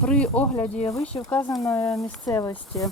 При огляді вище вказаної місцевості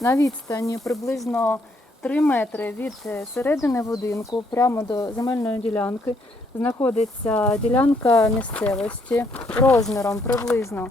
на відстані приблизно 3 метри від е, середини будинку прямо до земельної ділянки знаходиться ділянка місцевості розміром приблизно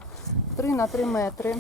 3 на 3 метри.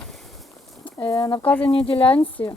Е, на вказаній ділянці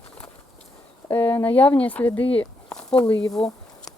е, наявні сліди поливу,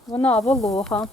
вона волога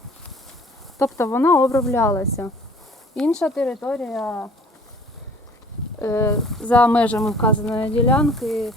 тобто вона оброблялася. Інша територія е, за межами вказаної ділянки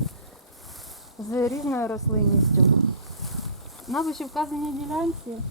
з різною рослинністю. На вищевказаній ділянці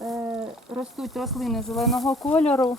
е, ростуть рослини зеленого кольору.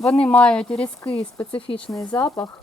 Вони мають різкий специфічний запах,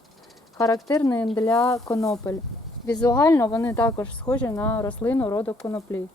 характерний для конопель. Візуально вони також схожі на рослину роду коноплі.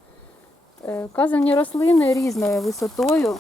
Е, Вказані рослини різною висотою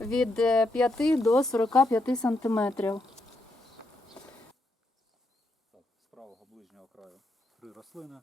від е, 5 до 45 сантиметрів. З правого ближнього краю три рослини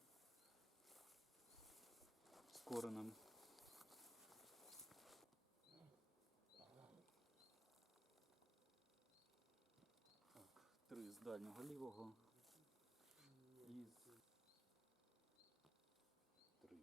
з коренем. Три з дальнього лівого. І з- три.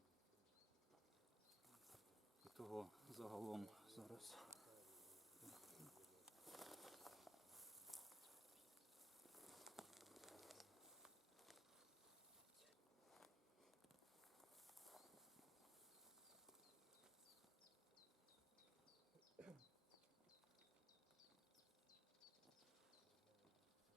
І того загалом зараз.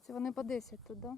Це вони по 10 тут, да?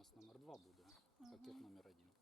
Нас номер два буде, пакет номер один.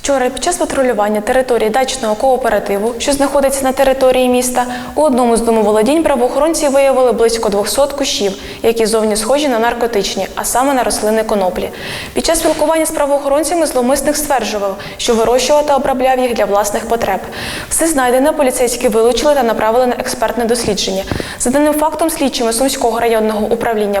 Вчора під час патрулювання території дачного кооперативу, що знаходиться на території міста, у одному з домоволодінь правоохоронці виявили близько 200 кущів, які зовні схожі на наркотичні, а саме на рослини коноплі. Під час спілкування з правоохоронцями зловмисник стверджував, що вирощував та обробляв їх для власних потреб. Все знайдене поліцейські вилучили та направили на експертне дослідження. За даним фактом, слідчими Сумського районного управління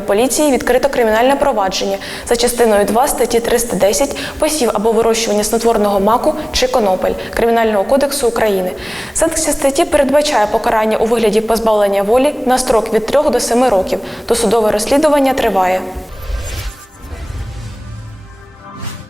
поліції відкрито кримінальне провадження за частиною 2 статті 310 посів або вирощування снотворного маку чи конопель Кримінального кодексу України. Санкція статті передбачає покарання у вигляді позбавлення волі на строк від 3 до 7 років. Досудове розслідування триває.